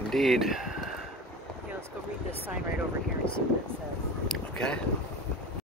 Indeed. Yeah, let's go read this sign right over here and see what it says. Okay.